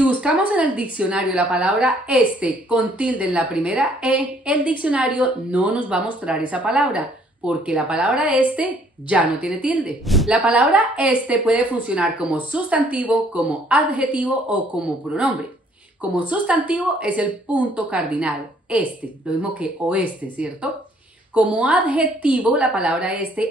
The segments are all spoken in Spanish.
Si buscamos en el diccionario la palabra este con tilde en la primera E, el diccionario no nos va a mostrar esa palabra, porque la palabra este ya no tiene tilde. La palabra este puede funcionar como sustantivo, como adjetivo o como pronombre. Como sustantivo es el punto cardinal, este, lo mismo que oeste, ¿cierto? Como adjetivo, la palabra este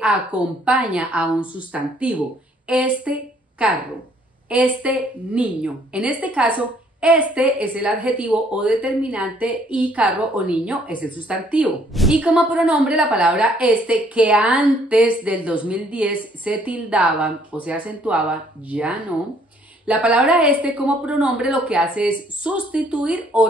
acompaña a un sustantivo, este carro, este niño. En este caso, este es el adjetivo o determinante y carro o niño es el sustantivo. Y como pronombre la palabra este que antes del 2010 se tildaban o se acentuaba, ya no. La palabra este como pronombre lo que hace es sustituir o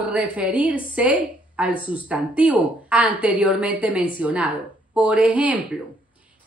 referirse al sustantivo anteriormente mencionado. Por ejemplo,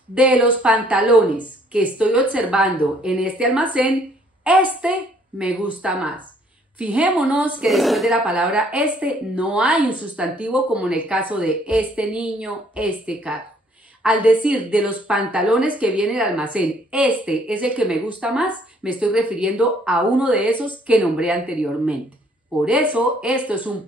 de los pantalones que estoy observando en este almacén, este me gusta más. Fijémonos que después de la palabra este no hay un sustantivo como en el caso de este niño, este carro. Al decir de los pantalones que viene el almacén, este es el que me gusta más, me estoy refiriendo a uno de esos que nombré anteriormente. Por eso esto es un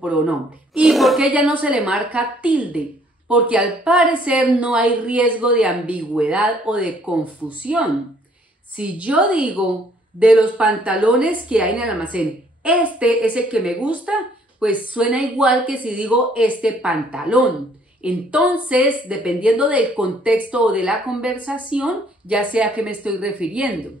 pronombre. ¿Y por qué ya no se le marca tilde? Porque al parecer no hay riesgo de ambigüedad o de confusión. Si yo digo de los pantalones que hay en el almacén, este es el que me gusta, pues suena igual que si digo este pantalón. Entonces, dependiendo del contexto o de la conversación, ya sea a qué me estoy refiriendo.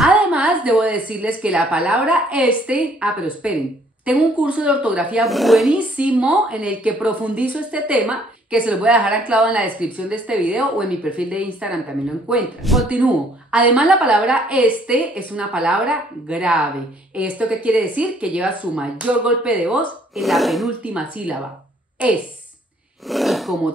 Además, debo decirles que la palabra este, ah, pero esperen, tengo un curso de ortografía buenísimo en el que profundizo este tema que se lo voy a dejar anclado en la descripción de este video o en mi perfil de Instagram también lo encuentran. Continúo. Además la palabra este es una palabra grave. ¿Esto qué quiere decir? Que lleva su mayor golpe de voz en la penúltima sílaba. Es. Y como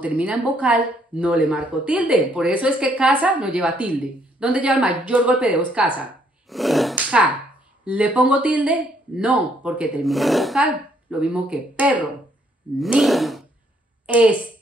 termina en vocal, no le marco tilde. Por eso es que casa no lleva tilde. ¿Dónde lleva el mayor golpe de voz casa? Ja. ¿Le pongo tilde? No, porque termina en vocal. Lo mismo que perro, niño, este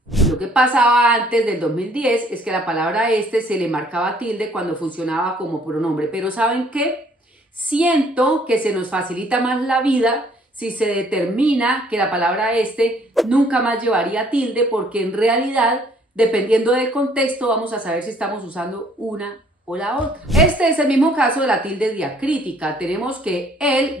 lo que pasaba antes del 2010 es que la palabra este se le marcaba tilde cuando funcionaba como pronombre, pero ¿saben qué? Siento que se nos facilita más la vida si se determina que la palabra este nunca más llevaría tilde porque en realidad, dependiendo del contexto, vamos a saber si estamos usando una o la otra. Este es el mismo caso de la tilde diacrítica. Tenemos que él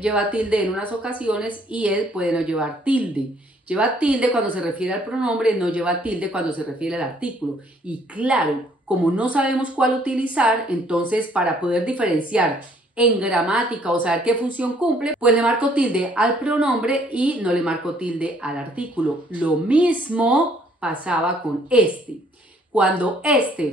lleva tilde en unas ocasiones y él puede no llevar tilde. Lleva tilde cuando se refiere al pronombre, no lleva tilde cuando se refiere al artículo. Y claro, como no sabemos cuál utilizar, entonces para poder diferenciar en gramática o saber qué función cumple, pues le marco tilde al pronombre y no le marco tilde al artículo. Lo mismo pasaba con este. Cuando este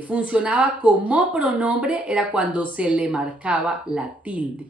funcionaba como pronombre era cuando se le marcaba la tilde.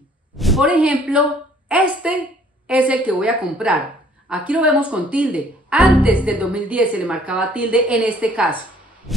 Por ejemplo, este es el que voy a comprar. Aquí lo vemos con tilde. Antes del 2010 se le marcaba tilde en este caso.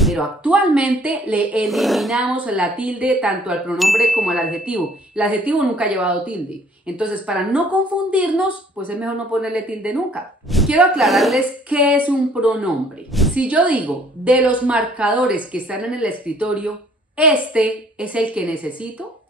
Pero actualmente le eliminamos la tilde tanto al pronombre como al adjetivo. El adjetivo nunca ha llevado tilde. Entonces, para no confundirnos, pues es mejor no ponerle tilde nunca. Quiero aclararles qué es un pronombre. Si yo digo de los marcadores que están en el escritorio, este es el que necesito,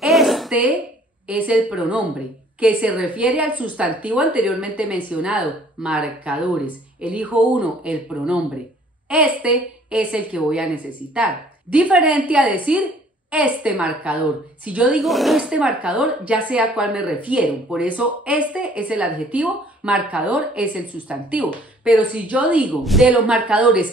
este es el pronombre que se refiere al sustantivo anteriormente mencionado, marcadores. Elijo uno, el pronombre. Este es el que voy a necesitar. Diferente a decir este marcador. Si yo digo este marcador, ya sé a cuál me refiero. Por eso este es el adjetivo, marcador es el sustantivo. Pero si yo digo de los marcadores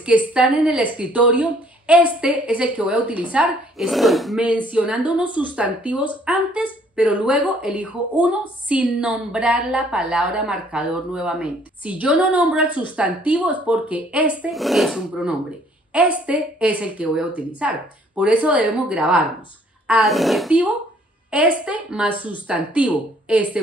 que están en el escritorio, este es el que voy a utilizar. Estoy mencionando unos sustantivos antes pero luego elijo uno sin nombrar la palabra marcador nuevamente. Si yo no nombro el sustantivo es porque este es un pronombre. Este es el que voy a utilizar. Por eso debemos grabarnos. Adjetivo, este más sustantivo. Este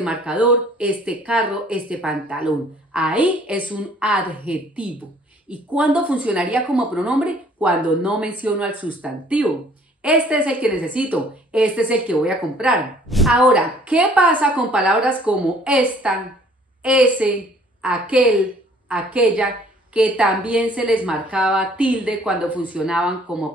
marcador, este carro, este pantalón. Ahí es un adjetivo. ¿Y cuándo funcionaría como pronombre? Cuando no menciono al sustantivo. Este es el que necesito, este es el que voy a comprar. Ahora, ¿qué pasa con palabras como esta, ese, aquel, aquella, que también se les marcaba tilde cuando funcionaban como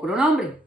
pronombre?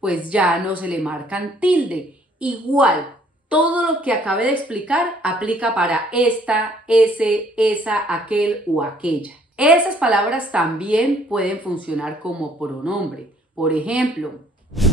Pues ya no se le marcan tilde. Igual, Todo lo que acabé de explicar aplica para esta, ese, esa, aquel o aquella. Esas palabras también pueden funcionar como pronombre. Por ejemplo,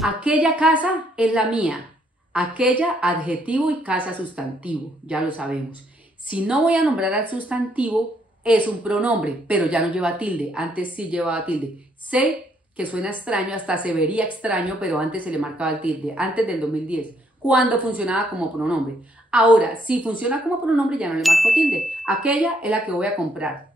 aquella casa es la mía. Aquella adjetivo y casa sustantivo, ya lo sabemos. Si no voy a nombrar al sustantivo, es un pronombre, pero ya no lleva tilde. Antes sí llevaba tilde. Sé que suena extraño, hasta se vería extraño, pero antes se le marcaba el tilde, antes del 2010 cuando funcionaba como pronombre. Ahora, si funciona como pronombre, ya no le marco tilde. Aquella es la que voy a comprar.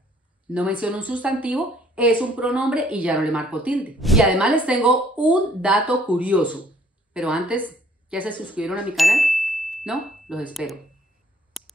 No menciono un sustantivo, es un pronombre y ya no le marco tilde. Y además les tengo un dato curioso. Pero antes, ¿ya se suscribieron a mi canal? ¿No? Los espero.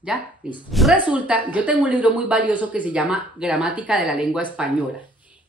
¿Ya? Listo. Resulta, yo tengo un libro muy valioso que se llama Gramática de la Lengua Española.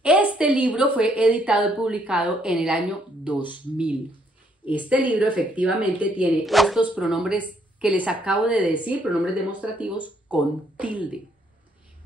Este libro fue editado y publicado en el año 2000. Este libro efectivamente tiene estos pronombres que les acabo de decir, pronombres demostrativos con tilde.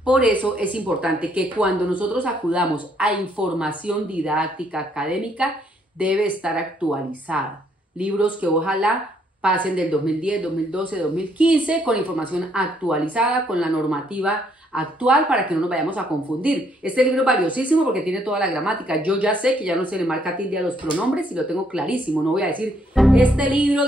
Por eso es importante que cuando nosotros acudamos a información didáctica académica, debe estar actualizada. Libros que ojalá pasen del 2010, 2012, 2015 con información actualizada, con la normativa actual para que no nos vayamos a confundir. Este libro es valiosísimo porque tiene toda la gramática. Yo ya sé que ya no se le marca tilde a los pronombres y lo tengo clarísimo. No voy a decir, este libro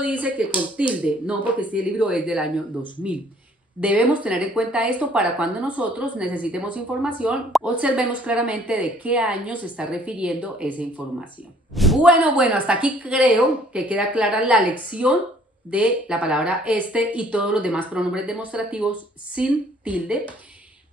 dice que con tilde. No, porque este libro es del año 2000. Debemos tener en cuenta esto para cuando nosotros necesitemos información, observemos claramente de qué año se está refiriendo esa información. Bueno, bueno, hasta aquí creo que queda clara la lección de la palabra este y todos los demás pronombres demostrativos sin tilde.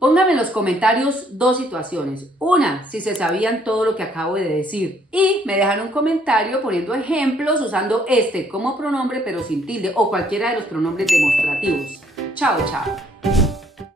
Pónganme en los comentarios dos situaciones. Una, si se sabían todo lo que acabo de decir. Y me dejan un comentario poniendo ejemplos usando este como pronombre pero sin tilde o cualquiera de los pronombres demostrativos. Chao, chao.